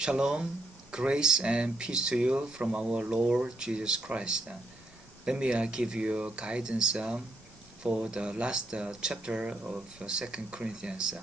Shalom, grace and peace to you from our Lord Jesus Christ. Uh, let me uh, give you guidance um, for the last uh, chapter of uh, Second Corinthians. Uh.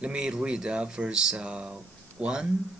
let me read uh, verse 1.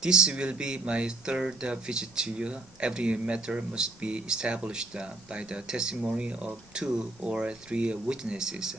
This will be my third visit to you. Every matter must be established by the testimony of two or three witnesses.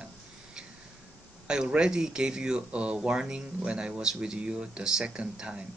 I already gave you a warning when I was with you the second time.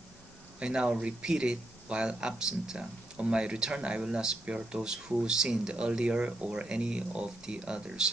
I now repeat it while absent. On my return, I will not spare those who sinned earlier or any of the others.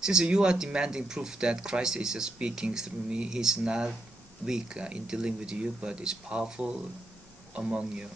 Since you are demanding proof that Christ is speaking through me, he is not weak in dealing with you, but is powerful among you.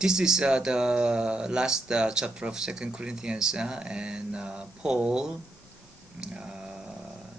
This is uh, the last uh, chapter of Second Corinthians, uh, and uh, Paul uh,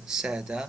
said uh,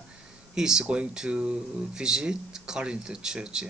he is going to visit Corinth church.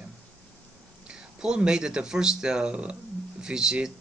Paul made the first uh, visit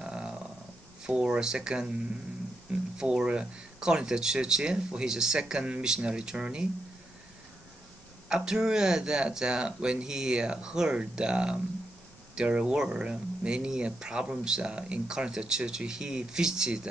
uh, for second for Corinth church for his second missionary journey. After uh, that, uh, when he heard um, there were many problems in Corinth church, he visited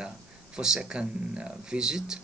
for second visit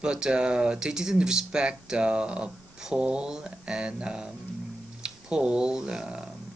but uh, they didn't respect uh, Paul, and um, Paul um,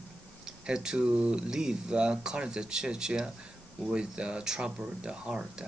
had to leave uh, Corinth church with uh, troubled heart.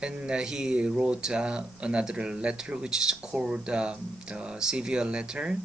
And uh, he wrote uh, another letter, which is called um, the Severe letter.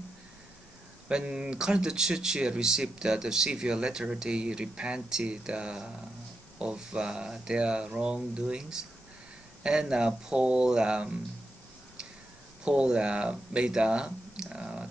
When Corinth church received the Severe letter, they repented of their wrongdoings and uh, Paul um, Paul uh, made uh,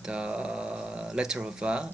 the letter of uh,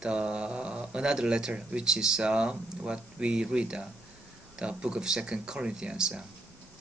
the another letter, which is what we read, the book of Second Corinthians.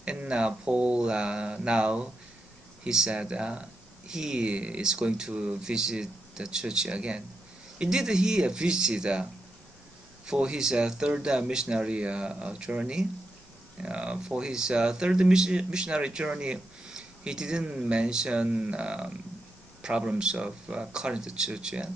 and Paul now he said he is going to visit the church again. Indeed, he visited for his third missionary journey for his uh, third missionary journey, he didn't mention um, problems of uh, Corinth church. Yeah?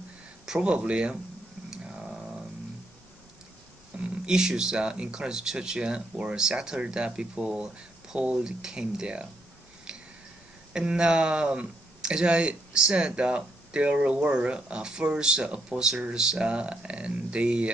Probably um, um, issues uh, in Corinth church were settled before Paul came there. And um, as I said, uh, there were uh, first apostles and they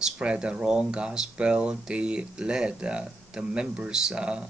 spread the wrong gospel. They led uh, the members uh,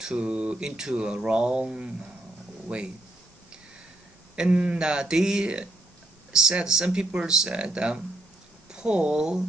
to into a wrong way, and uh, they said some people said um, Paul's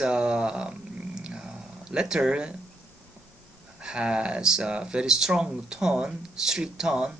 um, uh, letter has a very strong tone, strict tone,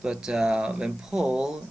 but uh, when Paul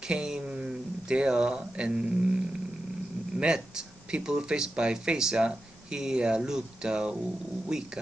came there and met people face by face, uh, he uh, looked uh, weak.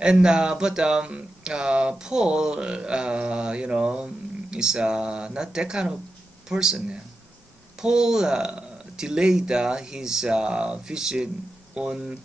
And but um, Paul, you know, is not that kind of person. Paul delayed his visit on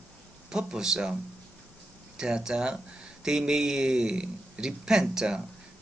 purpose that they may repent,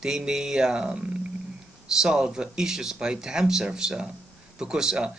they may um, solve issues by themselves, because uh,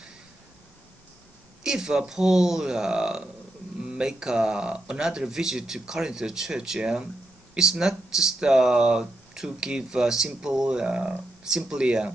if uh, Paul uh, make uh, another visit to Corinth church, it's not just uh, to give simple, uh, simply uh,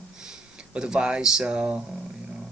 advice, you know,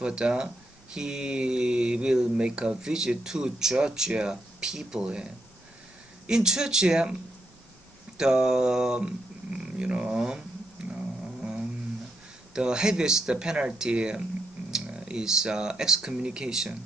but he will make a visit to judge people. In church, the you know um, the heaviest penalty um, is uh, excommunication.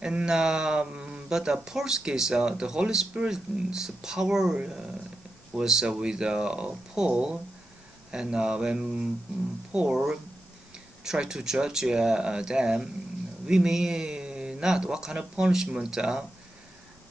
And um, but uh, Paul's case, uh, the Holy Spirit's power uh, was uh, with uh, Paul, and when Paul tried to judge them, we may not what kind of punishment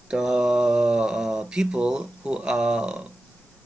the people who are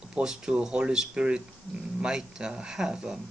opposed to Holy Spirit might have. Um,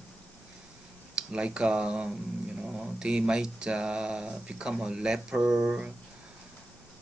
like um, you know they might uh, become a leper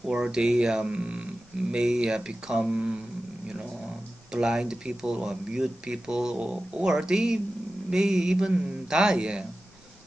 or they um, may uh, become you know blind people or mute people, or, or they may even die.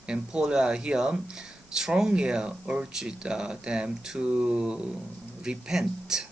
And Paul uh, here strongly urged uh, them to repent.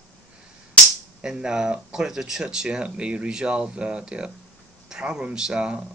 And uh, the church, uh, may resolve uh, their problems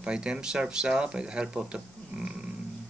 by themselves by the help of the um,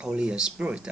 Holy Spirit.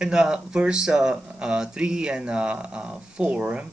In uh, verse uh, uh, 3 and uh, 4,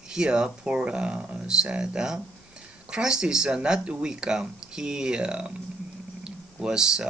here Paul said, Christ is not weak. He um, was,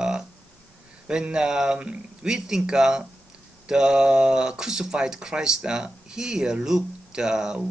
when um, we think the crucified Christ, he looked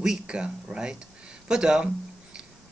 weak, right? But um,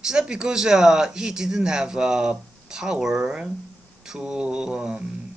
it's not because uh, he didn't have uh, power to, um,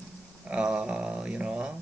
uh, you know,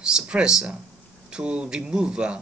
suppress, uh, to remove uh,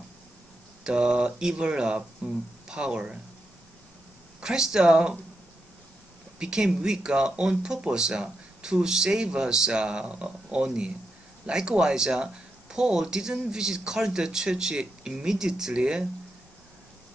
the evil uh, mm, power. Christ became weak on purpose to save us only. Likewise, Paul didn't visit Corinth church immediately.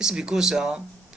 It's because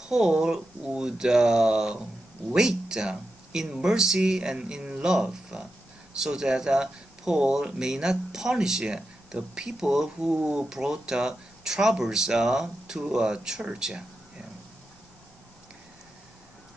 Paul would uh, wait uh, in mercy and in love uh, so that uh, Paul may not punish uh, the people who brought uh, troubles to a church. Yeah.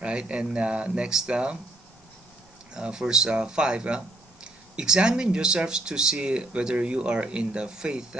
Right, and next, verse 5 Examine yourselves to see whether you are in the faith.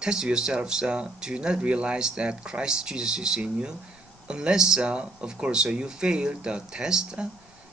Test yourselves. do you not realize that Christ Jesus is in you? unless, uh, of course, uh, you fail the test. Uh,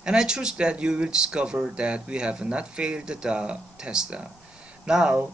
and I trust that you will discover that we have not failed the test. Uh. Now,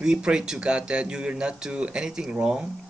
we pray to God that you will not do anything wrong.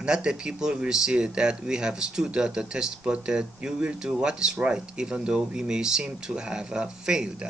Not that people will see that we have stood the test, but that you will do what is right, even though we may seem to have uh, failed.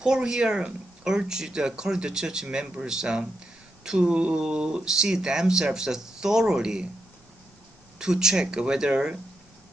Paul here urged the Corinth church members um, to see themselves thoroughly to check whether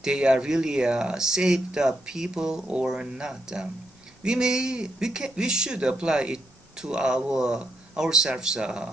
they are really uh, saved uh, people or not. Um, we may we can we should apply it to our ourselves uh,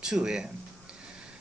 too. Yeah.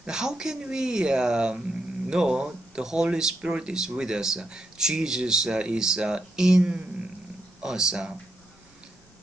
How can we um, know the Holy Spirit is with us? Jesus uh, is uh, in us.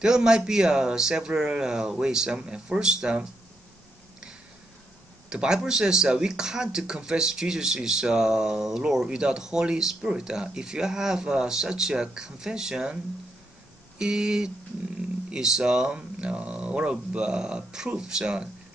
Uh? there might be several ways. Um, first, um, the Bible says uh, we can't confess Jesus is uh, Lord without Holy Spirit. Uh, if you have uh, such a confession, it is um, uh, one of uh, proofs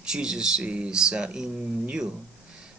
Jesus is in you.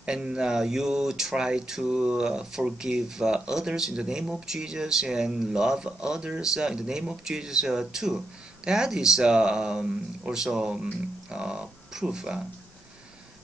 And uh, you try to uh, forgive uh, others in the name of Jesus and love others in the name of Jesus too. That is um, also um, proof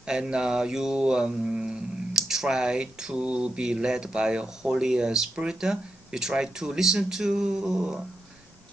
and uh, you um, try to be led by Holy Spirit. You try to listen to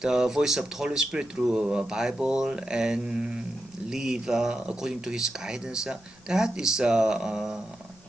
the voice of the Holy Spirit through Bible and live uh, according to His guidance. that is uh, uh,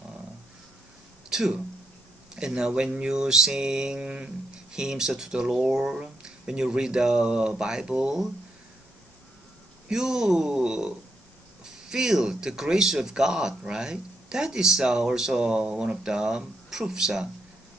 uh two. And uh, when you sing hymns to the Lord, when you read the Bible, you feel the grace of God, right? That is uh, also one of the proofs uh,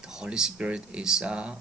the Holy Spirit is uh,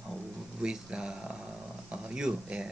with uh, uh, you. Yeah.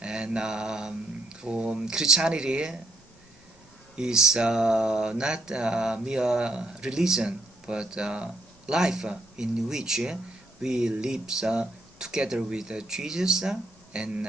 And um, for Christianity is uh, not mere religion, but life in which we live together with Jesus and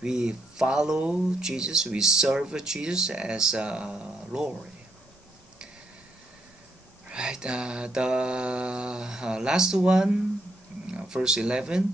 we follow Jesus, we serve Jesus as uh, Lord. Right, uh, the uh, last one, uh, verse 11.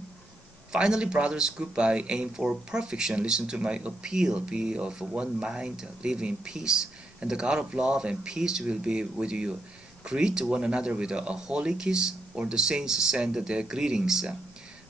Finally, brothers, goodbye. Aim for perfection. Listen to my appeal. Be of one mind. Live in peace. And the God of love and peace will be with you. Greet one another with a, holy kiss, or the saints send their greetings.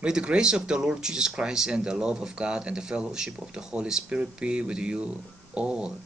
May the grace of the Lord Jesus Christ and the love of God and the fellowship of the Holy Spirit be with you all.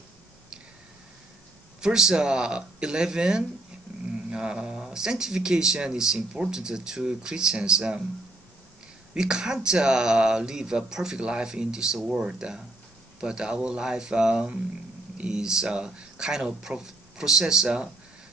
Verse uh, 11 mm, uh, sanctification is important to Christians. Um, we can't uh, live a perfect life in this world, uh, but our life um, is uh, kind of pro- process uh,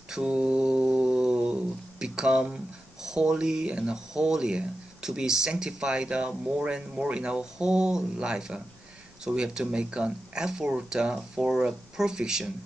to become holy and holier, to be sanctified uh, more and more in our whole life. Uh. So we have to make an effort for perfection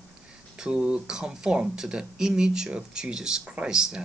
to conform to the image of Jesus Christ.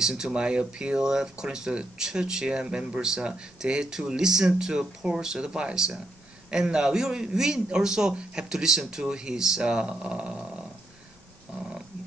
Uh. Listen to my appeal according to the church members. Uh, they have to listen to Paul's advice. Uh. And we, we also have to listen to his you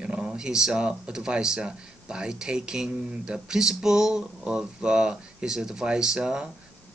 know his advice by taking the principle of uh, his advice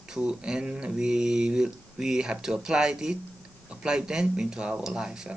to and we will we have to apply it apply them into our life uh,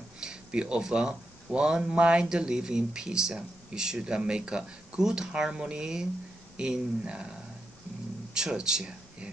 be of uh, one mind live in peace we should uh, make a good harmony in, uh, in church yeah.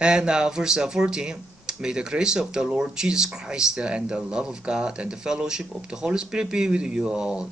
and uh, verse 14 May the grace of the Lord Jesus Christ and the love of God and the fellowship of the Holy Spirit be with you all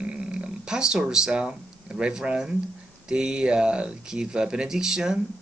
um, pastors, uh, reverend, they uh, give a benediction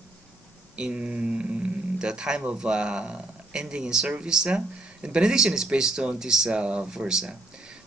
in the time of uh, ending in service. And benediction is based on this verse.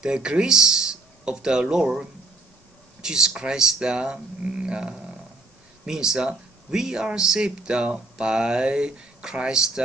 Uh. the grace of the Lord Jesus Christ uh, mm, means we are saved by Christ's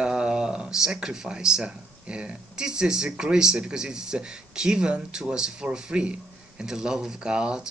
sacrifice. Yeah. This is grace because it's given to us for free and the love of God,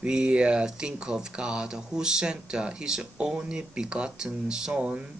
we uh, think of God who sent uh, His only begotten Son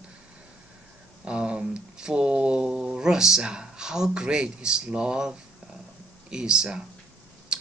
um, for us. Uh, how great His love uh, is. Uh.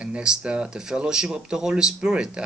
and next, uh, the fellowship of the Holy Spirit.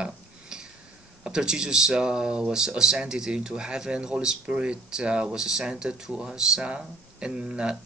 after Jesus was ascended into heaven, Holy Spirit was sent to us, and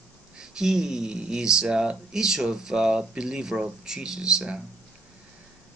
He is each of believer of Jesus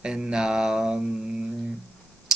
and um,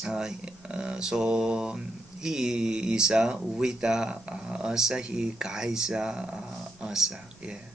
uh, uh, so he is uh, with uh, us he guides uh, us yeah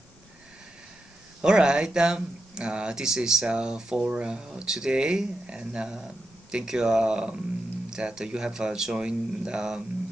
all right um, uh, this is for today and thank you um, that you have joined um,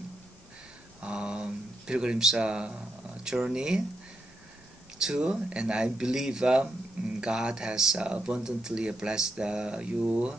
um, pilgrim's journey too, and I believe um, God has uh, abundantly blessed uh, you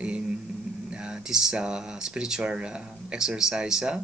in uh, this uh, spiritual uh, exercise uh,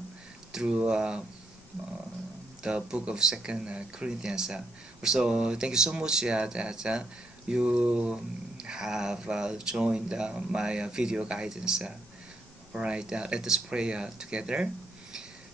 through the book of Second Corinthians. So thank you so much that you have joined my video guidance. All right, let us pray together.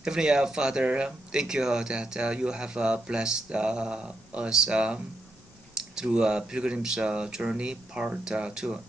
Heavenly uh, Father, thank you that uh, you have uh, blessed uh, us um, through uh, Pilgrim's uh, Journey Part 2.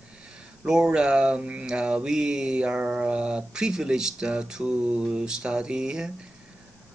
Lord, um, we are privileged to study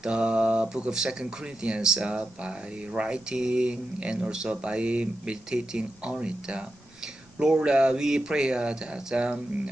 the book of Second Corinthians by writing and also by meditating on it. Lord, we pray that um,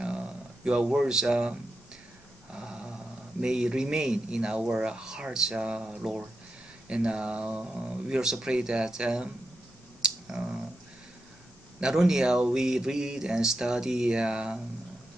your words um, may remain in our hearts, uh, Lord. And uh, we also pray that um, uh, not only we read and study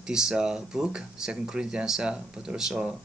this book, Second Corinthians, but also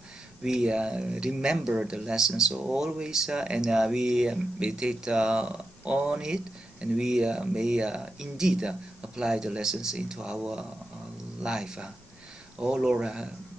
we uh, remember the lessons always uh, and uh, we meditate on it and we may indeed apply the lessons into our life. oh Lord,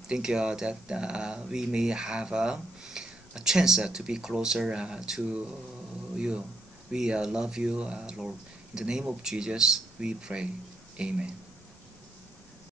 think uh, that uh, we may have a, a chance uh, to be closer to you. We love you, Lord. In the name of Jesus, we pray. Amen.